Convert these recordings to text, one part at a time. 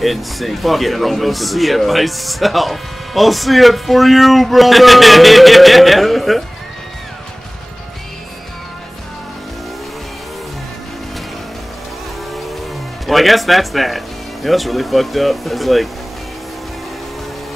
NSYNC Fuck get it, I'll Roman go to the see it myself. I'll see it for you, brother. Well, I guess that's that. You know what's really fucked up is like,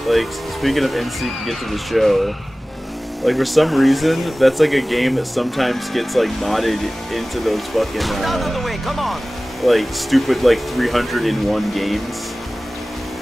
like speaking of NSYNC get to the show, like for some reason that's like a game that sometimes gets like modded into those fucking Out of the uh, way, come on. Like stupid like 300 in one games,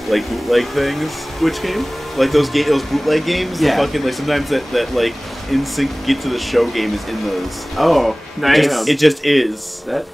like bootleg things. Which game? Like those game, those bootleg games. the Yeah. fucking like sometimes that that like NSYNC get to the show game is in those. Oh, Nice. damn. It just is. that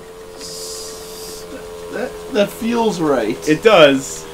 that that feels right. It does.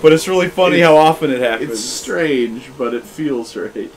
But it's really funny It's- how often it happens. it's strange, but it feels right.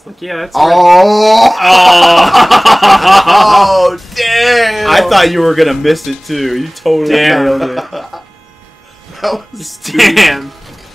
It's like, yeah, that's. Oh, Oh. oh, damn! I thought you were gonna miss it too. You totally Damn. nailed it. that was too- Damn.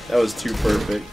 That was too perfect.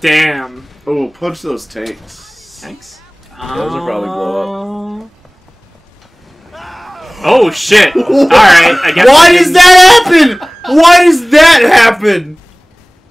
Damn. Oh, punch those tanks. Thanks. those will probably blow up. Oh. oh shit! All right, I guess. Why I does that happen? Why does that happen?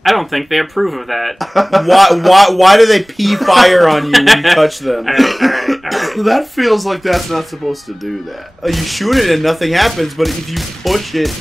I don't think they approve of that. Why why why do they pee fire on you when you touch them? All right, all right, all right. That feels like that's not supposed to do that. Uh, You shoot it and nothing happens, but if you push it,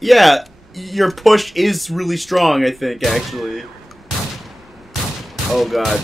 yeah, your push is really strong. I think actually. Oh god.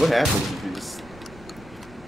What happens if you just?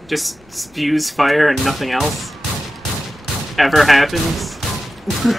Just spews fire and nothing else ever happens.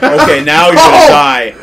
Okay, now you're gonna die.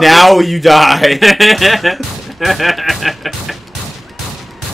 Now you die.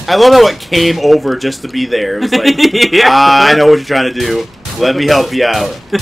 I love how it came over just to be there. It was like, Yeah. ah, I know what you're trying to do. Let me help you out.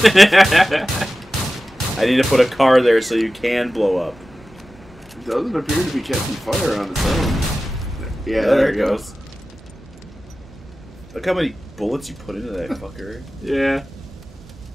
I need to put a car there so you can blow up. It doesn't appear to be catching fire on its own. Yeah, there it goes. Look how many bullets you put into that fucker. yeah.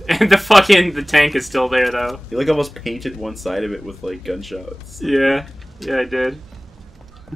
And the fucking the tank is still there though. You like almost painted one side of it with like gunshots. Yeah. Yeah, I did.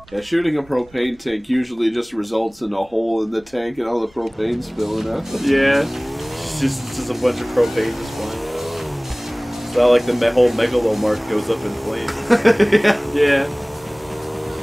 Yeah, shooting a propane tank usually just results in a hole in the tank and all the propane spilling out. Yeah. It's just, it's just a bunch of propane just flying. It's not like the whole Mega Lo Mart goes up in flames. yeah. Yeah.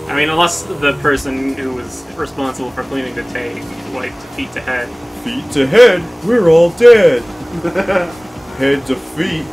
I mean, unless the person who was responsible for cleaning the tank wiped feet to head. Feet to head, we're all dead. head to feet.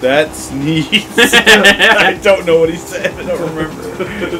That's neat. I don't know what he said. I don't remember.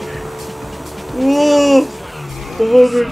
Whoa! Oh, Over.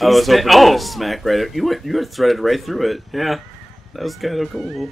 I was hoping the- oh. were smack right. You went. You were threaded right through it. Yeah. That was kind of cool.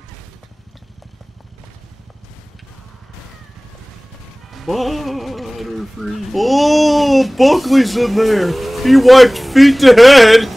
Butterfree. Oh, Buckley's in there. He wiped feet to head,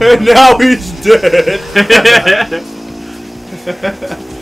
and now he's dead.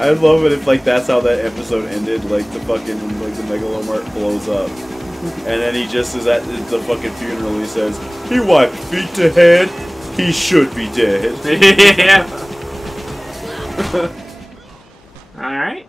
I'd love it if like that's how that episode ended. Like the fucking like the Mega Lo Mart blows up, and then he just is at the fucking funeral. He says he wiped feet to head. He should be dead. yeah. Alright.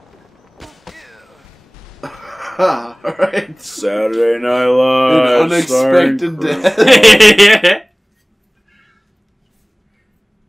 Alright. Saturday Night Live. An unexpected death.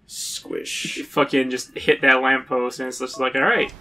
Squish. Fucking just hit that lamppost and it's just like, alright.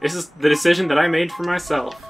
This is the decision that I made for myself.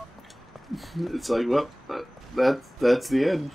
It's like, well, uh, that's that's the end.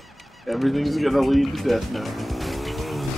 Everything's gonna lead to death now.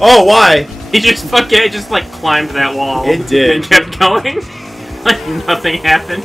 Oh, why? He just fucking just like climbed that wall. It did. And kept going. like nothing happened.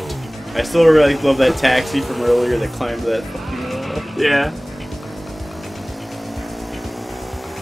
I still really love that taxi from earlier that climbed that fucking wall. Yeah.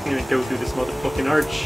I'm gonna go through this motherfucking arch.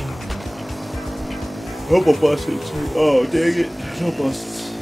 Hope I bust it too. Oh, dang it. No buses.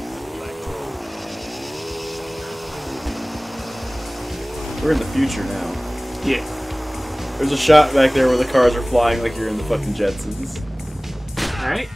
We're in the future now. Yeah. There's a shot back there where the cars are flying like you're in the fucking Jetsons. Alright.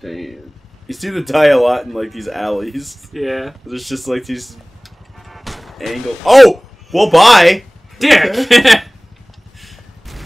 Damn. You see the die a lot in like these alleys. Yeah. There's just like these angles. Oh! Well, bye! Dick!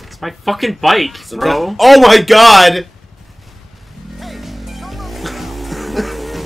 it's my fucking bike, bro. Oh my god!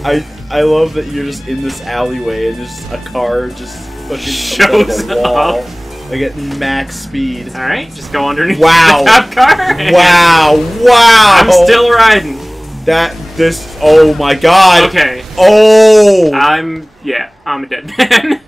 I I love that you're just in this alleyway and just a car just fucking Shows up the wall. up. Like at max speed. All right, just go underneath Wow. the cop car. Wow! Wow! I'm still riding. that this. Oh my god! Okay, Oh! I'm yeah, I'm a dead man.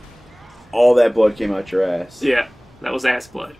All that blood came out your ass. yeah, that was ass blood.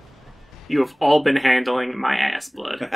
You have all been handling my ass blood.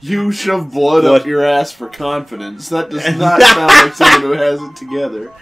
You shove blood Blood. up your ass for confidence. That does not sound like someone who has it together.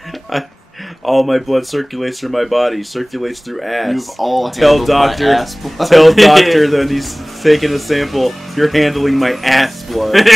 All my blood circulates through my body, circulates through ass. You've all Tell handled my doctor- ass blood. Tell doctor that when he's taking a sample, you're handling my ass blood.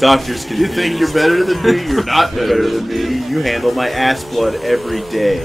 Doctors can You think you're better than me? You're not better, better than me. You handle my ass blood every day.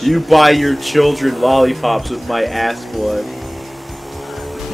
You buy your children lollipops with my ass blood.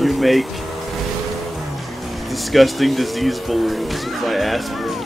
You make disgusting disease balloons with my ass blood.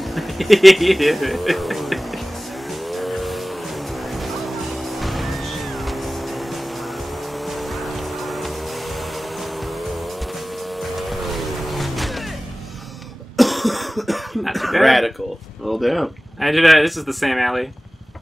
Not. Radical. Well, damn. I did. Uh, this is the same alley.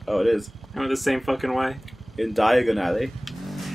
Oh, it is. I went the same fucking way. In Diagonale.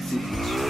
Hey,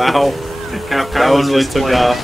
Wow. Cop car That one really took playing. off.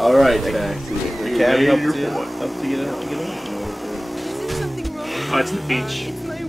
All right, taxi. The You cab made helped your you- point. helped you get out- get out. Is there something wrong? Oh, it's the beach.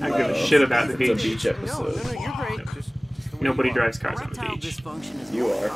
I don't give a shit about the It's a beach. beach episode. Nobody drives cars on the beach. You are.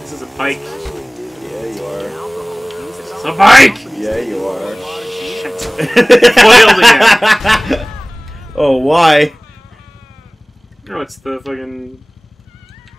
This is a bike. Yeah, you are. It's a bike! Yeah, you are. Shit. Foiled again. oh, why? Oh, it's the fucking.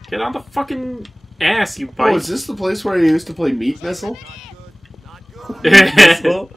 Get on the fucking ass, you bike. Oh, is this the place where you used to play Meat Missile?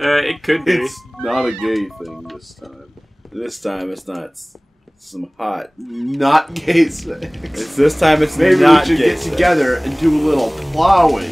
Uh, it could be. It's not a gay thing this time. this time it's not s- some hot. Not gay sex. It's this time it's Maybe not we should get sex. together and do a little plowing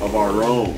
of our own.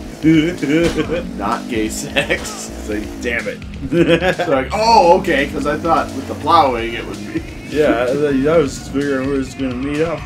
Not gay sex. it's like, damn it. It's like, oh, okay, because I thought with the plowing it would be. Yeah, I, I was figuring we were just gonna meet up.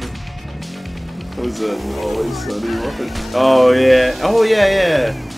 It was an always sunny morning. Oh yeah. Oh yeah, yeah.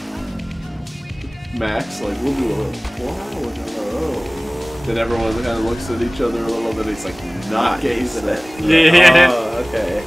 Max, like, we'll do a little plowing of. Then everyone kind of looks at each other a little bit. He's like, not gay sex. Yeah. Oh, okay.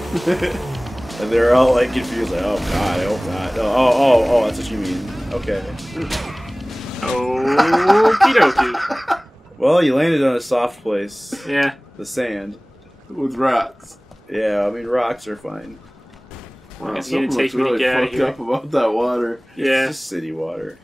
and they're all like confused, like, oh god, I hope not. Oh, oh, oh, oh, that's what you mean. Okay. Oh, okie dokie. Well, you landed on a soft place. Yeah. The sand. With rocks. Yeah, I mean rocks are fine. Well, I guess Something you didn't take looks me to really get out of fucked here. up about that water. Yeah. It's just city water.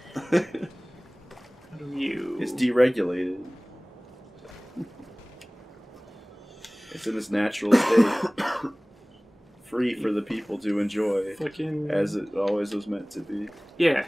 You. It's deregulated. It's in its natural state. Free for the people to enjoy, Fucking. as it always was meant to be. yeah.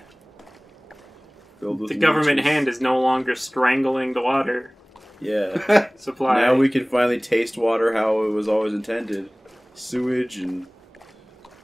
Filled with The government leeches. hand is no longer strangling the water Yeah. supply. Now we can finally taste water how it was always intended. Sewage and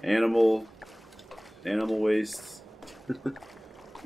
animal animal waste.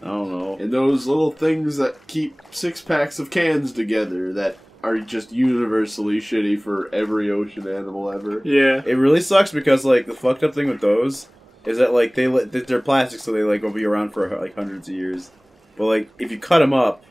I don't know. and those little things that keep six packs of cans together that are just universally shitty for every ocean animal ever. Yeah. It really sucks because like the fucked up thing with those is that like they they're plastic, so they like will be around for like hundreds of years. But like if you cut them up,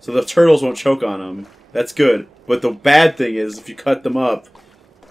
so the turtles won't choke on them. That's good. But the bad thing is if you cut them up,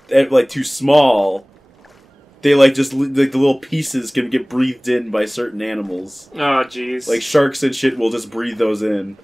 they're like too small, they like just like the little pieces can get breathed in by certain animals. Oh, jeez. Like sharks and shit will just breathe those in.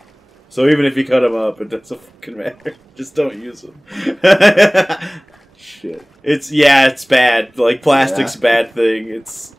So even if you cut them up, it doesn't fucking matter. Just don't use them. Shit. It's yeah, it's bad. Like plastic's a bad thing. It's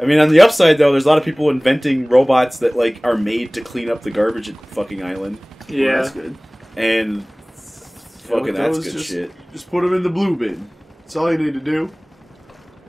I mean on the upside though, there's a lot of people inventing robots that like are made to clean up the garbage at fucking island. Yeah. that's good. And fucking with that's good just- shit. Just put them in the blue bin. That's all you need to do.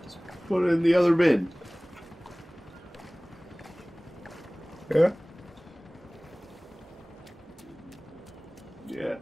Just put it in the other bin. Yeah. Yeah.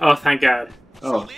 Oh, thank God. Oh,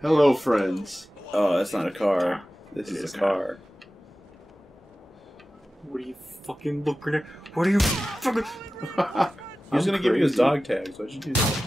hello, friends. Oh, that's not a car. This It is, is a now. car. What are you fucking looking at? What are you fucking? He was I'm gonna give you his dog tags. Why'd you do that?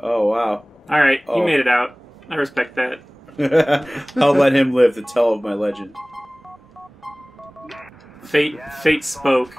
Oh wow. All right, Oh. you made it out. I respect that. I'll let him live to tell of my legend. Fate, fate spoke.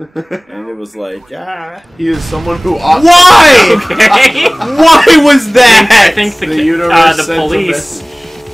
And it was like, ah. he is someone who ought Why? Okay. Why was that? I think the, The universe uh, the police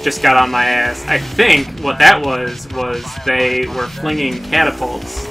just got on my ass. I think what that was was they were flinging catapults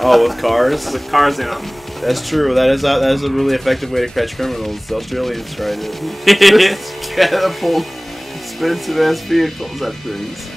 Oh, with cars. with cars in them. That's true. That is a, that is a really effective way to catch criminals. The Australians tried it. catapult expensive ass vehicles at things.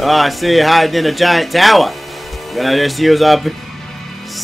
Oh, I see you hiding in a giant tower. Gonna just use up.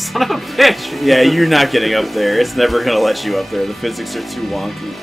Son of a bitch. Yeah, you're not getting up there. It's never gonna let you up there. The physics are too wonky.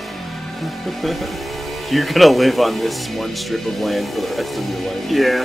You're gonna live on this one strip of land for the rest of your life. Yeah.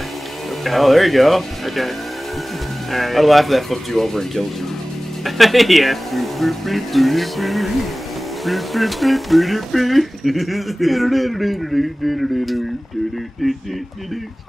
Okay. Oh, there you go. Okay. I'd laugh if that flipped you over and killed you. yeah.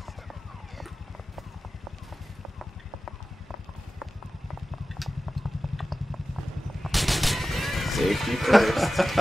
Safety first.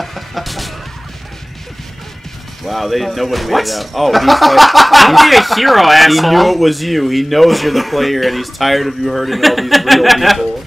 wow, they nobody made What? it out. Oh, he's like, Don't be a hero, he knew it was you. He knows you're the player, and he's tired of you hurting all these real people.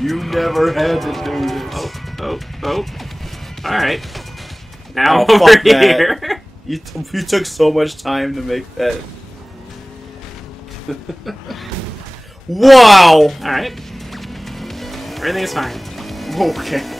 You never had to do this. oh, oh, oh. All right. Now Oh, over fuck that. here. You, t- you took so much time to make that. Wow! All right. Everything is fine. Okay.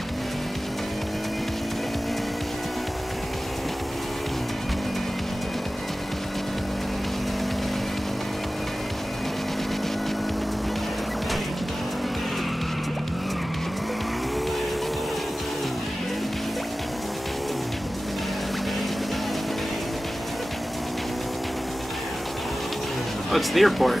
It's the airport.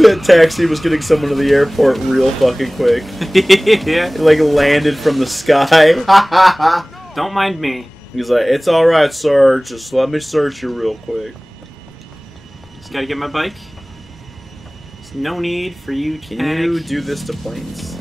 That taxi was getting someone to the airport real fucking quick. yeah. It like landed from the sky. Don't mind me. He's like, "It's all right, sir. Just let me search you real quick." Just gotta get my bike. There's no need for you to Can panic. you do this to planes?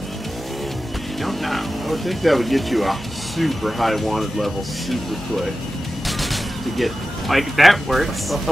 Don't know. I would think that would get you a super high wanted level super quick. To get. Like that works.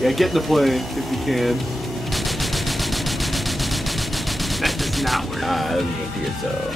yeah, get in the plane if you can. That does not work. Ah, that doesn't appear so.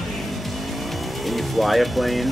Can you fly a plane?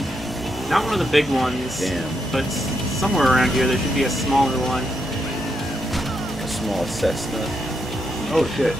Not one of the big ones. Damn, But somewhere around here there should be a smaller one. a small Cessna. Oh shit.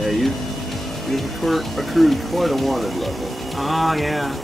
Yeah, you you've accrued, accrued quite a wanted level. Oh yeah.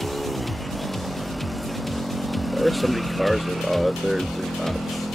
Why are so many cars? With, oh, there's the cops.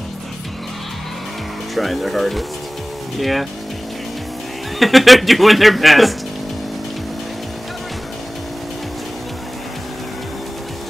They're trying their hardest. Yeah. They're doing their best.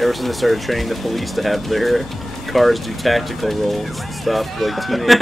Ever since they started training the police to have their cars do tactical roles and stuff, like teenagers.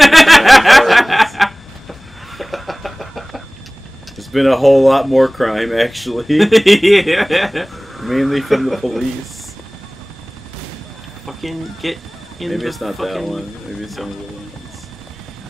There's been a whole lot more crime, actually, yeah. mainly from the police. Fucking get in Maybe the it's not fucking... that one. Maybe it's some of the ones.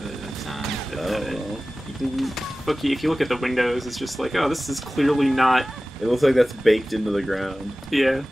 Uh, That's not, I don't it. know. You can, look, if you look at the windows, it's just like, oh, this is clearly not. It looks like that's baked into the ground. Yeah.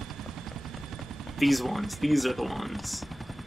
These ones. These are the ones.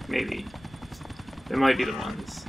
Maybe. They might be the ones.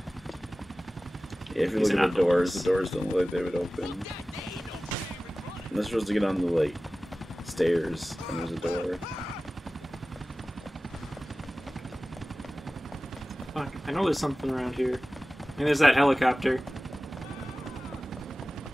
Yeah, if you These look at the the doors, ones. the doors don't look like they would open. Unless you're supposed to get on the like stairs and there's a door. Fuck, I know there's something around here. And there's that helicopter.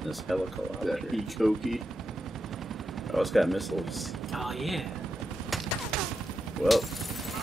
This helicopter. That Ekoki. Oh, it's got missiles. Oh, yeah. Well,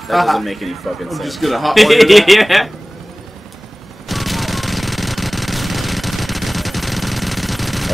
that doesn't make any fucking I'm sense. just gonna hotwire that. yeah.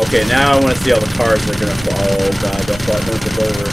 Okay, now I want to see all the cars that are gonna fall. Oh god, don't fall, don't tip over.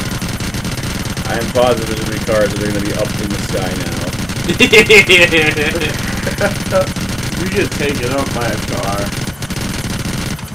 I am positive there's gonna be cars that are gonna be up in the sky now. You get taken out by a car.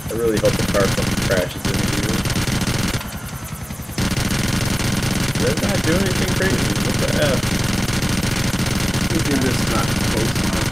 I really hope the car fucking crashes into you. They're not doing anything crazy. What the F? You're just not close enough.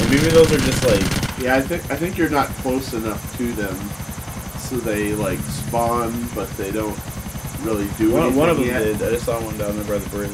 And maybe those are just like Yeah, I think I think you're not close enough to them, so they like spawn, but they don't really do one, anything one of them yet. did. I just saw one down there by the bridge.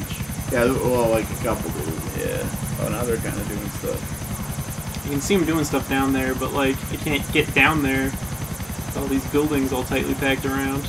Yeah, well, like a couple did. Yeah. Oh, now they're kind of doing stuff. You can see them doing stuff down there, but like I can't get down there. With all these buildings all tightly packed around.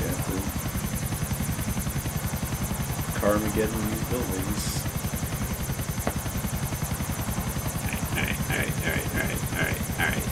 Yeah. So Carmageddon these buildings. Alright, alright, alright, alright, alright, alright.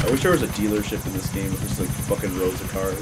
I wish there was a dealership in this game with just like fucking rows of cars.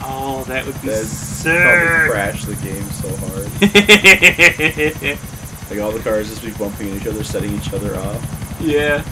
Oh, that would be That'd sick. probably crash the game so hard. Like all the cars just be bumping into each other, setting each other off. yeah.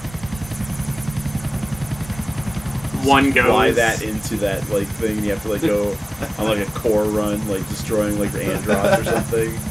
One goes. Fly that into that like thing. And you have to like go on like a core run, like destroying like the Andross or something.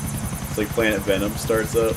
It's like Planet Venom starts up.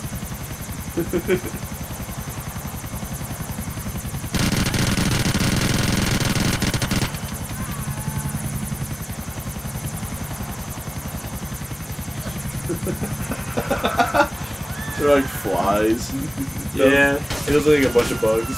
They're like flies. Yeah. It looks like a bunch of bugs.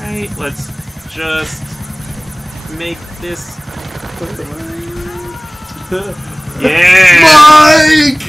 Alright, let's just make this. Yeah. Mike!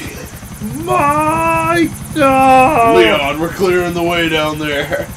Mike! No! Leon, we're clearing the way down there.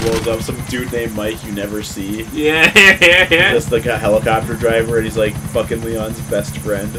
blows up some dude named Mike you never see. Yeah. Just like a helicopter driver, and he's like fucking Leon's best friend.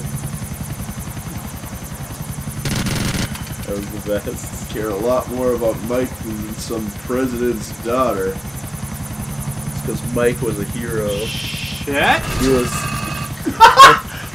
That the best. Care a lot more about Mike than some president's daughter. Because Mike was a hero. Shit. He was.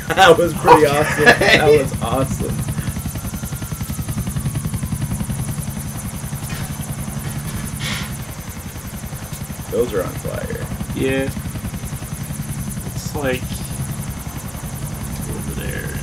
that was pretty awesome. That was awesome. Those are on fire. Yeah. It's like over there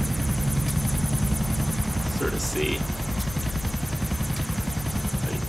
sort of see. Like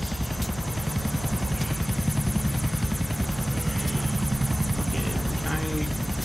okay, can I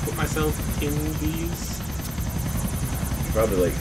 put myself in these? Probably like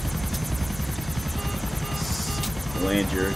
land your.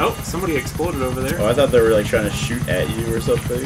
Oh, somebody exploded over there. Oh, I thought they were like trying to shoot at you or something.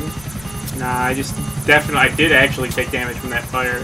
Nah, I just definitely I did actually take damage from that fire.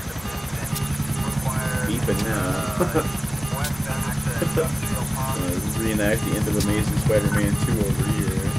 Beeping now. Uh, reenact the end of Amazing Spider-Man 2 over here.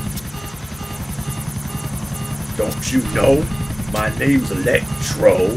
Don't you know? My name's Electro.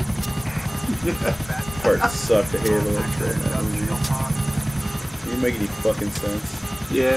Part sucked. I hated Electro in that movie. Didn't make any fucking sense. Yeah.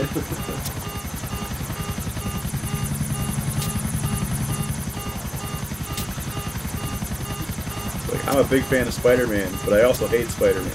Like, I'm a big fan of Spider-Man, but I also hate Spider-Man.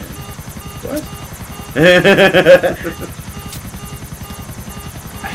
What?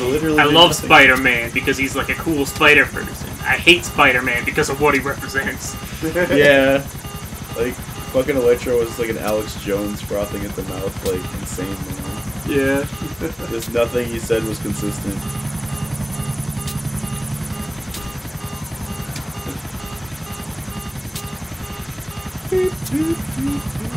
Literally I love. Spider-Man because he's like a cool spider person. I hate Spider-Man because of what he represents. yeah. Like, fucking Electro was like an Alex Jones frothing at the mouth, like, insane, man. Yeah. Just nothing he said was consistent.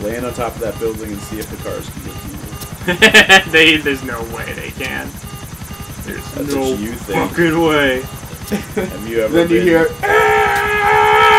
Land on top of that building and see if the cars can get to you. they, there's no way they can. There's That's no what you think. fucking way. Have you ever then you been- hear,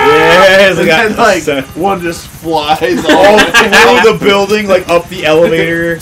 Yes, I and got then like the one just flies all all through the building, like up the elevator. and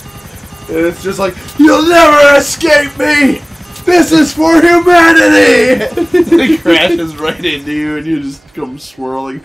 it's just like, you'll never escape me. This is for humanity. it crashes right into you, and you just come swirling.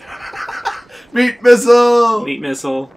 Meat missile. Meat missile.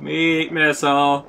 Meat missile.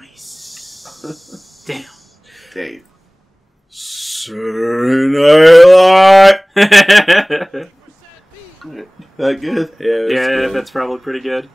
Nice. Damn. Dave. Saturday Night Live. That good? Yeah, it was good. that's probably pretty good.